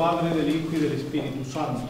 Padre, del Hijo y del Espíritu Santo.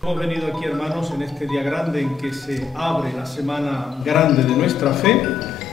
Hemos venido aquí, hermanos, en este día grande en que se abre la semana grande de nuestra fe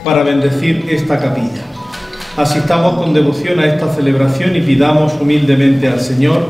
para bendecir esta capilla. Asistamos con devoción a esta celebración y pidamos humildemente al Señor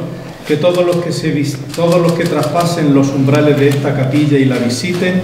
que todos los que, se, todos los que traspasen los umbrales de esta capilla y la visiten,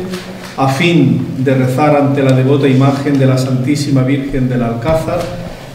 a fin de rezar ante la devota imagen de la Santísima Virgen del Alcázar,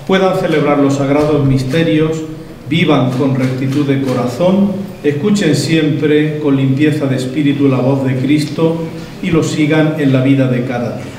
puedan celebrar los sagrados misterios, vivan con rectitud de corazón, escuchen siempre con limpieza de espíritu la voz de Cristo y lo sigan en la vida de cada día.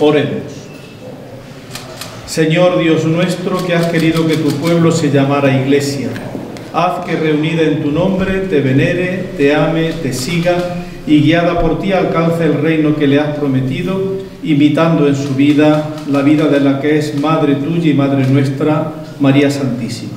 Oremos. Señor Dios nuestro, que has querido que tu pueblo se llamara iglesia, haz que reunida en tu nombre te venere, te ame, te siga y guiada por ti alcance el reino que le has prometido, imitando en su vida la vida de la que es Madre tuya y Madre nuestra, María Santísima.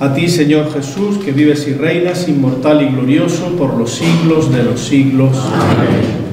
A ti, Señor Jesús, que vives y reinas inmortal y glorioso por los siglos de los siglos. Amén.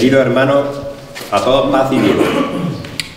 Queridos hermanos, a todos paz y bien.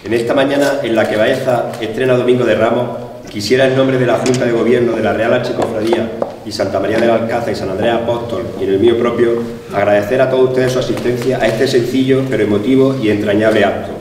En esta mañana en la que Baeza estrena Domingo de Ramos, quisiera en nombre de la Junta de Gobierno de la Real Archicofradía y Santa María del Alcázar y San Andrés Apóstol y en el mío propio, agradecer a todos ustedes su asistencia a este sencillo pero emotivo y entrañable acto.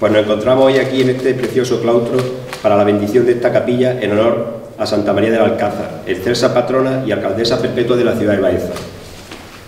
Pues nos encontramos hoy aquí en este precioso claustro para la bendición de esta capilla en honor a Santa María del Alcázar, el patrona y alcaldesa perpetua de la ciudad de Baeza.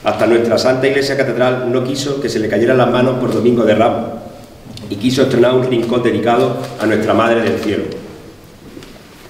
Hasta nuestra Santa Iglesia Catedral no quiso que se le cayeran las manos por Domingo de Ramos y quiso estrenar un rincón dedicado a nuestra Madre del Cielo.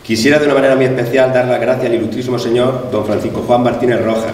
Quisiera de una manera muy especial dar las gracias al ilustrísimo señor don Francisco Juan Martínez Rojas,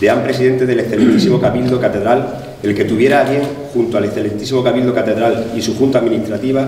deán presidente del excelentísimo Cabildo Catedral, el que tuviera bien, junto al excelentísimo Cabildo Catedral y su Junta Administrativa,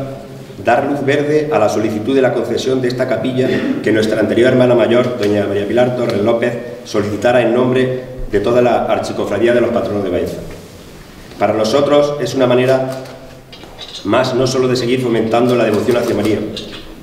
dar luz verde a la solicitud de la concesión de esta capilla que nuestra anterior hermana mayor, doña María Pilar Torres López, solicitara en nombre de toda la archicofradía de los patronos de Baeza. Para nosotros es una manera más no solo de seguir fomentando la devoción hacia María,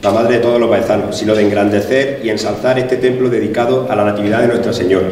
la madre de todos los baezanos, sino de engrandecer y ensalzar este templo dedicado a la Natividad de Nuestra Señora,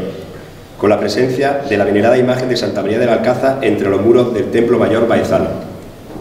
con la presencia de la venerada imagen de Santa María del Alcázar entre los muros del Templo Mayor Baezano.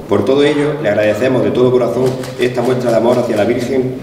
Por todo ello, le agradecemos de todo corazón esta muestra de amor hacia la Virgen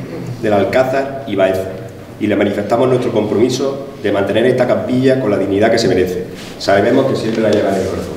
del Alcázar y Baeza, y le manifestamos nuestro compromiso de mantener esta capilla con la dignidad que se merece. Sabemos que siempre la lleva en el corazón.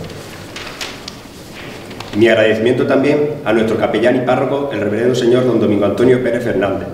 Mi agradecimiento también a nuestro capellán y párroco, el reverendo señor don Domingo Antonio Pérez Fernández,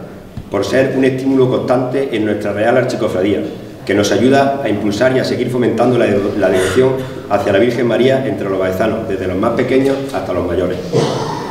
por ser un estímulo constante en nuestra Real Archicofradía, que nos ayuda a impulsar y a seguir fomentando la, devoción hacia la Virgen María entre los baezanos, desde los más pequeños hasta los mayores.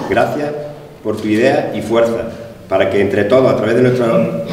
Gracias por tu idea y fuerza, para que entre todos, a través de nuestro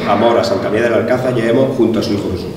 amor a Santa María del Alcázar, lleguemos junto a su Jesús.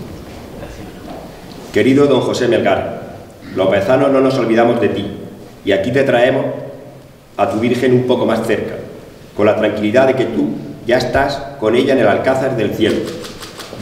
Querido don José Melgar, los bezanos no nos olvidamos de ti y aquí te traemos a tu Virgen un poco más cerca, con la tranquilidad de que tú ya estás con ella en el alcázar del cielo.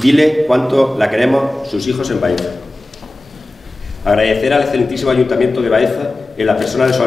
Dile cuánto la queremos sus hijos en Baeza. Agradecer al excelentísimo Ayuntamiento de Baeza, en la persona de su,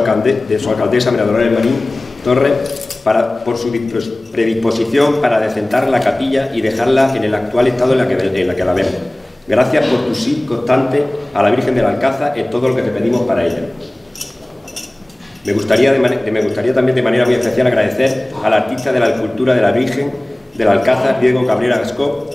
de su alcaldesa, María Dolores Marín Torres, por su predisposición para decentar la capilla y dejarla en el actual estado en la que, la, vemos. Gracias por tu sí constante a la Virgen del Alcázar en todo lo que te pedimos para ella. Me gustaría, también de manera muy especial agradecer al artista de la escultura de la Virgen del Alcázar, Diego Cabrera Gascó,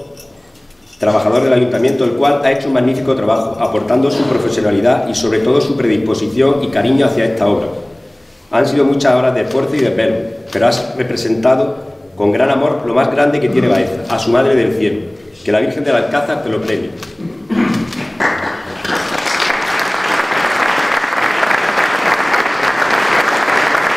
trabajador del Ayuntamiento, el cual ha hecho un magnífico trabajo, aportando su profesionalidad y sobre todo su predisposición y cariño hacia esta obra. Han sido muchas horas de esfuerzo y de pelo, pero has representado con gran amor lo más grande que tiene Baeza, a su Madre del Cielo, Que la Virgen del Alcázar te lo premie.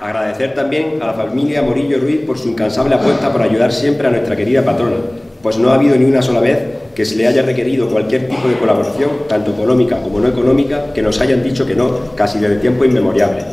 Agradecer también a la familia Morillo Ruiz por su incansable apuesta por ayudar siempre a nuestra querida patrona, pues no ha habido ni una sola vez que se le haya requerido cualquier tipo de colaboración, tanto económica como no económica, que nos hayan dicho que no, casi desde tiempo inmemoriable.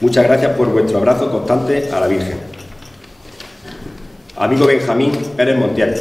Muchas gracias por vuestro abrazo constante a la Virgen. Amigo Benjamín Pérez Montiel,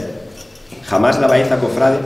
jamás la Baeza Cofrade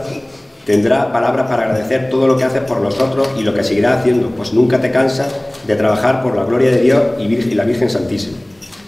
tendrá palabras para agradecer todo lo que haces por nosotros y lo que seguirá haciendo, pues nunca te cansas de trabajar por la gloria de Dios y la Virgen Santísima.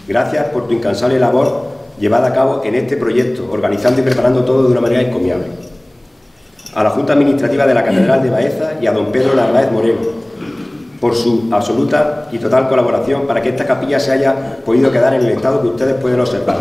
Gracias por tu incansable labor llevada a cabo en este proyecto, organizando y preparando todo de una manera encomiable. A la Junta Administrativa de la Catedral de Baeza y a don Pedro Narváez Moreno, por su absoluta y total colaboración para que esta capilla se haya podido quedar en el estado que ustedes pueden observar.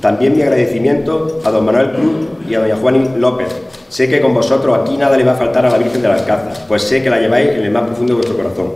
También mi agradecimiento a don Manuel Cruz y a doña Juani López, Sé que con vosotros aquí nada le va a faltar a la Virgen de la Alcázar, pues sé que la lleváis en el más profundo de vuestro corazón.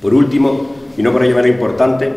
Por último, y no por ello menos importante,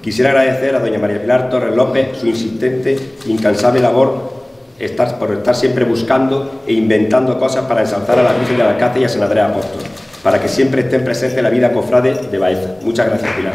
quisiera agradecer a doña María Pilar Torres López su insistente incansable labor estar, por estar siempre buscando e inventando cosas para ensalzar a la Virgen de la Alcázar y a San Andrés Apóstol, para que siempre estén presentes en la vida cofrade de Baeza. Muchas gracias, Pilar.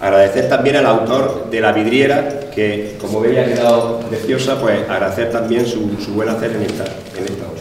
Agradecer también al autor de La Vidriera, que como veis ha quedado preciosa, pues agradecer también su, buen hacer en esta, en.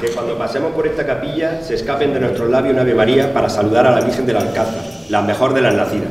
Que cuando pasemos por esta capilla se escapen de nuestros labios una Ave María para saludar a la Virgen del Alcázar, la mejor de las nacidas.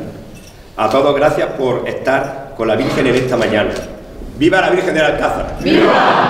A todos gracias por estar con la Virgen en esta mañana. ¡Viva la Virgen del Alcázar! ¡Viva!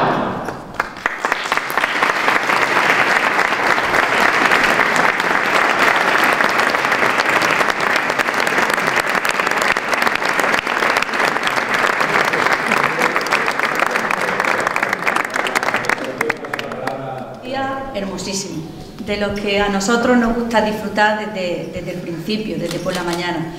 De lo que a nosotros nos gusta disfrutar desde, el principio, desde por la mañana.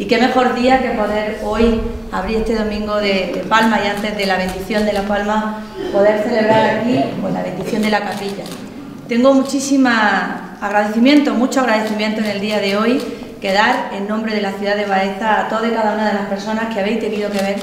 Y qué mejor día que poder hoy abrir este domingo de, Palma y antes de la bendición de la Palma, poder celebrar aquí pues, la bendición de la capilla. Tengo muchísimo agradecimiento, mucho agradecimiento en el día de hoy que dar en nombre de la ciudad de Baeza a todas y cada una de las personas que habéis tenido que ver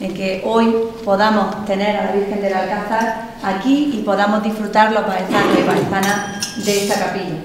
en que hoy podamos tener a la Virgen del Alcázar aquí y podamos disfrutar los baezanos y baezanas de esta capilla.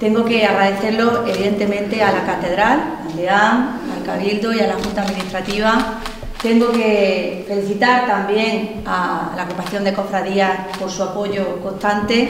Tengo que agradecerlo evidentemente a la Catedral, al al Cabildo y a la Junta Administrativa. Tengo que felicitar también a la agrupación de cofradías por su apoyo constante,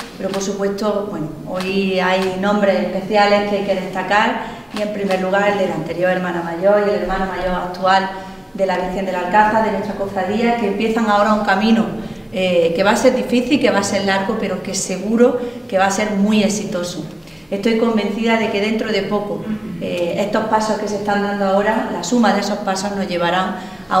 pero por supuesto, bueno, hoy hay nombres especiales que hay que destacar y en primer lugar el de la anterior hermana mayor y el hermano mayor actual de la Virgen del Alcázar, de nuestra cofradía, que empiezan ahora un camino eh, que va a ser difícil, que va a ser largo, pero que seguro que va a ser muy exitoso. Estoy convencida de que dentro de poco eh, estos pasos que se están dando ahora, la suma de esos pasos nos llevarán a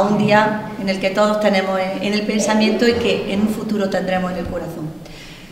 un día en el que todos tenemos en el pensamiento y que en un futuro tendremos en el corazón.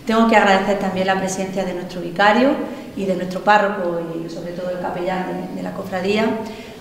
Tengo que agradecer también la presencia de nuestro vicario y de nuestro párroco y sobre todo el capellán de la cofradía,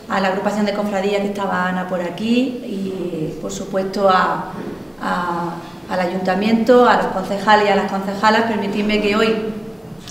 a la agrupación de cofradías que estaba Ana por aquí y por supuesto al ayuntamiento, a los concejales y a las concejalas, permitidme que hoy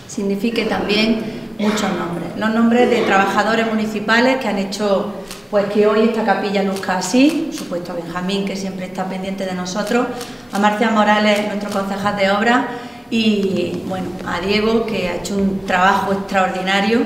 signifique también muchos nombres. Los nombres de trabajadores municipales que han hecho pues que hoy esta capilla luzca así, por supuesto a Benjamín que siempre está pendiente de nosotros, a Marcia Morales, nuestro concejal de obra, y bueno, a Diego que ha hecho un trabajo extraordinario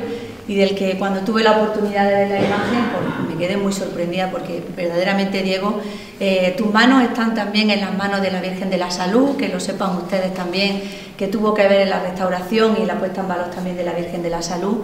y del que cuando tuve la oportunidad de ver la imagen pues, me quedé muy sorprendida porque verdaderamente Diego, eh, tus manos están también en las manos de la Virgen de la Salud, que lo sepan ustedes también, que tuvo que ver en la restauración y la puesta en valor también de la Virgen de la Salud.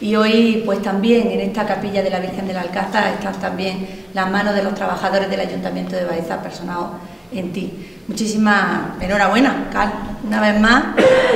Y hoy pues también en esta capilla de la Virgen del Alcázar están también las manos de los trabajadores del Ayuntamiento de Baeza personados en ti. Muchísimas enhorabuena, Carl, una vez más,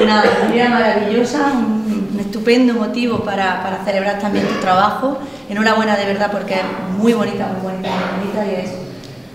una idea maravillosa, un, estupendo motivo para, celebrar también tu trabajo. Enhorabuena de verdad porque es muy bonita, muy bonita, muy bonita y es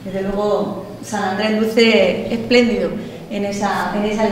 desde luego San Andrés luce espléndido en esa, en esa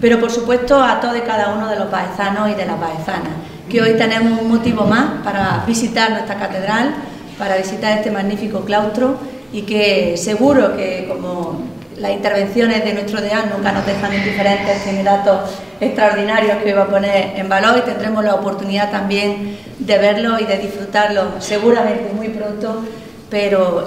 Pero por supuesto a todos y cada uno de los paezanos y de las paezanas, que hoy tenemos un motivo más para visitar nuestra catedral, para visitar este magnífico claustro y que seguro que como las intervenciones de nuestro deán nunca nos dejan indiferentes, tiene datos extraordinarios que hoy a poner en valor y tendremos la oportunidad también de verlo y de disfrutarlo seguramente muy pronto, pero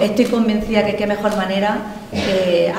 estoy convencida que qué mejor manera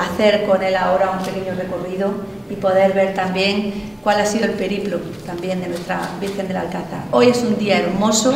hacer con él ahora un pequeño recorrido y poder ver también cuál ha sido el periplo también de nuestra Virgen del Alcázar. Hoy es un día hermoso,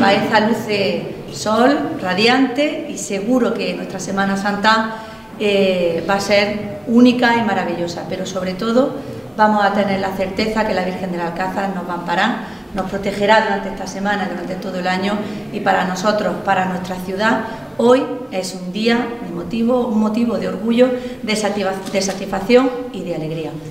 Baeza luce sol, radiante y seguro que nuestra Semana Santa eh, va a ser única y maravillosa, pero sobre todo vamos a tener la certeza que la Virgen del Alcázar nos va a amparar, nos protegerá durante esta semana, durante todo el año y para nosotros, para nuestra ciudad, hoy es un día de motivo, un motivo de orgullo, de, satisfacción y de alegría.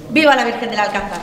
¡Viva la Virgen del Alcázar!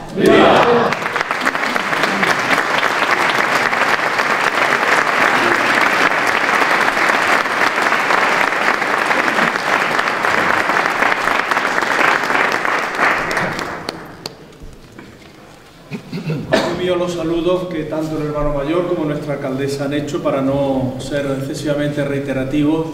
Los saludos que tanto el hermano mayor como nuestra alcaldesa han hecho para no ser excesivamente reiterativos.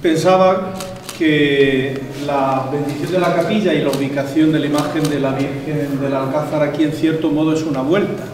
Pensaba que la bendición de la capilla y la ubicación de la imagen de la Virgen del Alcázar aquí en cierto modo es una vuelta.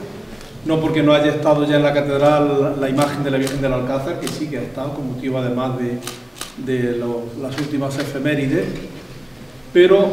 No porque no haya estado ya en la catedral la imagen de la Virgen del Alcázar, que sí que ha estado con motivo además de, de las últimas efemérides, pero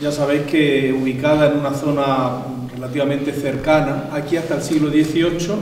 ya sabéis que ubicada en una zona relativamente cercana, aquí hasta el siglo XVIII,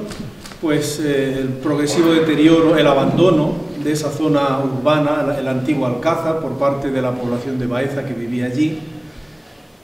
pues eh, el progresivo deterioro, el abandono de esa zona urbana, el antiguo Alcázar, por parte de la población de Baeza que vivía allí,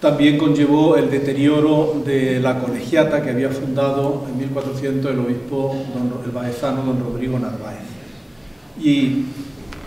también conllevó el deterioro de la colegiata que había fundado en 1400 el obispo, el baezano don Rodrigo Narváez. Y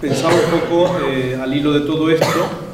pensaba un poco, eh, al hilo de todo esto,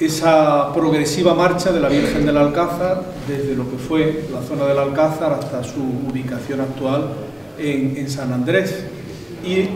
esa progresiva marcha de la Virgen del Alcázar desde lo que fue la zona del Alcázar hasta su ubicación actual en, San Andrés. Y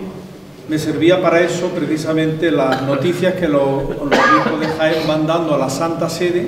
me servía para eso precisamente las noticias que los, los de Jaén van dando a la Santa Sede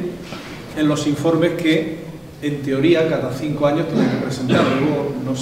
en los informes que en teoría cada cinco años tienen que presentar, luego no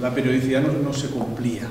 la periodicidad no se cumplía.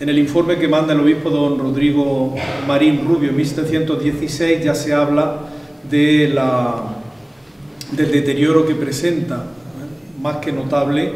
En el informe que manda el obispo don Rodrigo Marín Rubio en 1716 ya se habla de la, del deterioro que presenta, ¿eh? más que notable,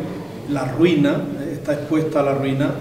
la ruina, ¿eh? está expuesta a la ruina,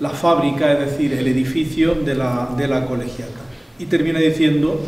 la fábrica, es decir, el edificio de la, colegiata. Y termina diciendo,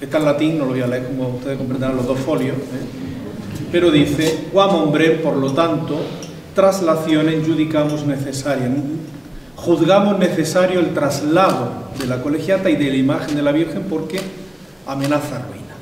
está en latín, no lo voy a leer como ustedes comprenderán los dos folios, ¿eh? pero dice, quam hombre, por lo tanto, traslaciones judicamos necesarias juzgamos necesario el traslado de la colegiata y de la imagen de la Virgen porque amenaza ruina.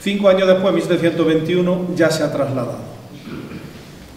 Cinco años después, en 1721, ya se ha trasladado.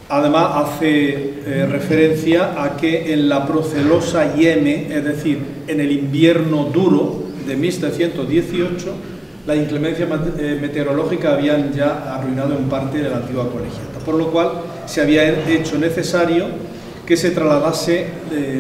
Además, hace eh, referencia a que en la procelosa Yeme, es decir, en el invierno duro de 1718, la inclemencia eh, meteorológica habían ya arruinado en parte la antigua colegiata, por lo cual se había hecho necesario que se trasladase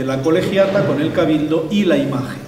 la colegiata con el cabildo y la imagen.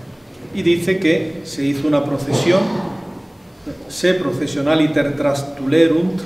Y dice que se hizo una procesión, se procesionaliter trastulerunt,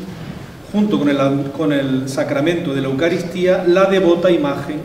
junto con el, con el sacramento de la Eucaristía, la devota imagen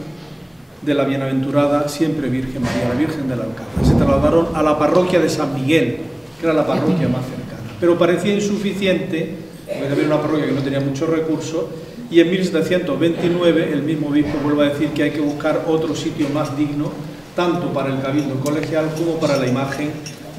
de la bienaventurada siempre Virgen María, la Virgen del Alcázar. Se trasladaron a la parroquia de San Miguel, que era la parroquia más cercana. Pero parecía insuficiente, porque había una parroquia que no tenía muchos recursos, y en 1729 el mismo obispo vuelve a decir que hay que buscar otro sitio más digno, tanto para el cabildo colegial como para la imagen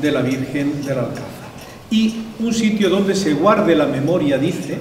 de la Virgen del Alcázar. Y un sitio donde se guarde la memoria, dice,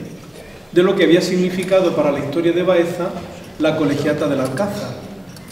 de lo que había significado para la historia de Baeza la colegiata del Alcázar,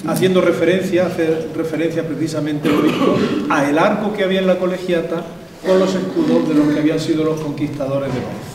haciendo referencia, hacer referencia precisamente a el arco que había en la colegiata con los escudos de los que habían sido los conquistadores de Baeza.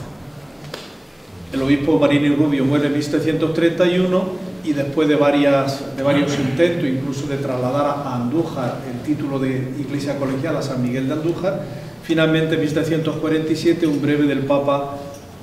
El obispo Marini Rubio muere en 1731 y después de, de varios intentos, incluso de trasladar a Andújar el título de iglesia colegial a San Miguel de Andújar, finalmente en 1747 un breve del Papa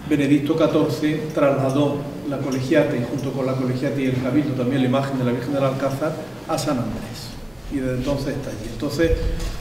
Benedicto XIV trasladó la colegiata y junto con la colegiata y el cabildo también la imagen de la Virgen del Alcázar a San Andrés. y desde entonces está allí. Entonces,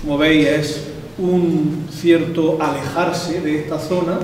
como veis, es un cierto alejarse de esta zona,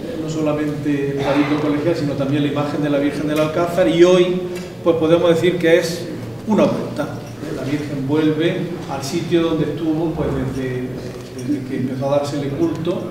eh, no solamente el Cabildo Colegial, sino también la imagen de la Virgen del Alcázar, y hoy pues podemos decir que es una vuelta. ¿eh? La Virgen vuelve al sitio donde estuvo pues desde, desde que empezó a dársele culto,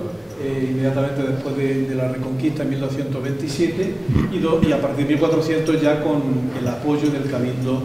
eh, inmediatamente después de, la Reconquista en 1227, y, a partir de 1400 ya con el apoyo del Cabildo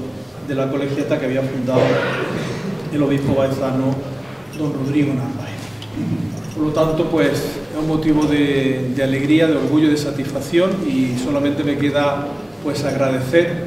de la colegiata que había fundado el obispo baezano don Rodrigo Narváez. Por lo tanto, pues es un motivo de, alegría, de orgullo, de satisfacción y solamente me queda pues agradecer,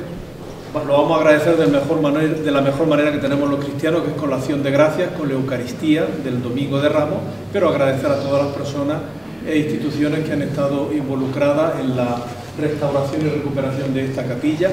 lo vamos a agradecer de, de la mejor manera que tenemos los cristianos, que es con la acción de gracias, con la Eucaristía del Domingo de Ramos, pero agradecer a todas las personas e instituciones que han estado involucradas en la restauración y recuperación de esta capilla,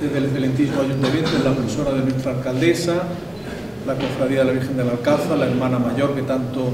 desde el excelentísimo ayuntamiento, en la persona de nuestra alcaldesa, la cofradía de la Virgen del Alcázar, la hermana mayor que tanto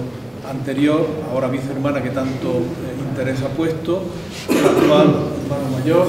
anterior, ahora vicehermana que tanto eh, interés ha puesto, el actual hermano mayor,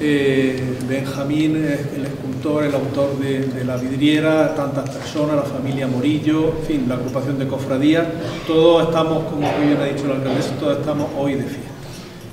eh, Benjamín, el escultor, el autor de, de, la vidriera, tantas personas, la familia Morillo, en fin, la agrupación de cofradías, todos estamos, como bien ha dicho la alcaldesa, todos estamos hoy de fiesta.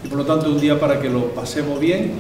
Y por lo tanto un día para que lo pasemos bien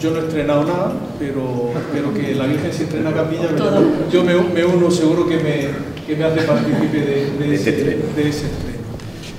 yo no he estrenado nada, pero, pero que la Virgen se estrena capilla, yo me, me, uno seguro que me, que me hace partícipe de, de, ese, de, ese, estreno.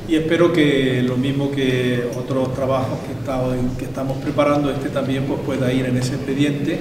Y espero que lo mismo que otros trabajos que, está, que estamos preparando, este también pues, pueda ir en ese expediente,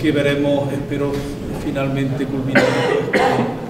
que veremos, espero finalmente culminar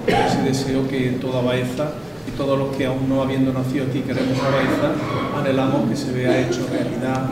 con ese deseo que toda Baeza y todos los que aún no habiendo nacido aquí queremos a Baeza, anhelamos que se vea hecho realidad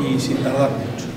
y sin tardar mucho.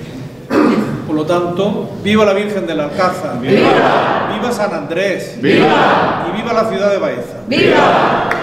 Por lo tanto, viva la Virgen del Alcázar, viva, viva San Andrés, viva y viva la ciudad de Baeza. ¡Viva!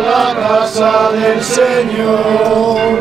La casa del Señor,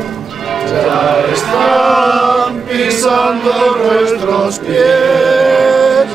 ya están pisando nuestros pies,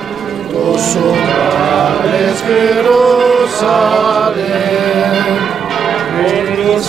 los hogares Jerusalén.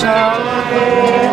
Amigos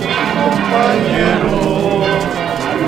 y compañeros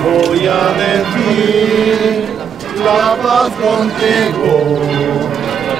voy a decir la paz contigo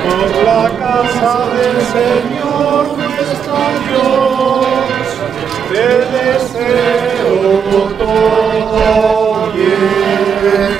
por la casa del Señor nuestro Dios, te deseo todo bien.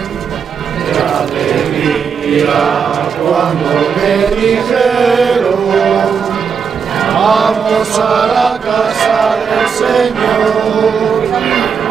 De alegría cuando me dijeron, vamos a la casa del Señor,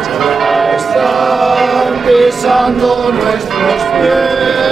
ya están pisando nuestros pies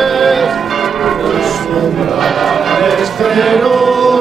umbrales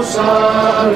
Jerusalén.